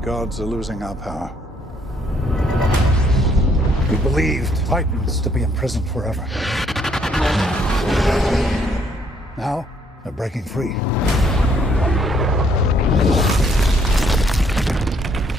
gods are losing our power. We believed Titans to be imprisoned forever. Now, they're breaking free.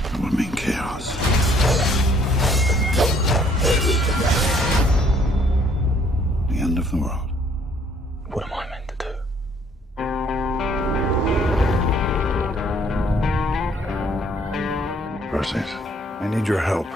It will mean chaos. The end of the world. Perseus, I need your help.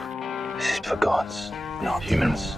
This is for gods, not humans.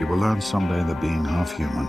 You will learn someday that being half human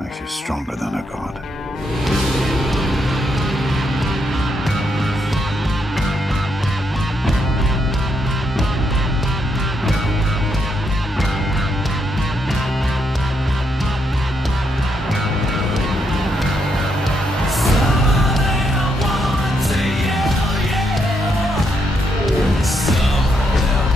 makes you stronger than a god.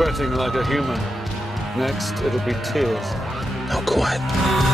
Sweating like a human. Next, it'll be tears. Not quite.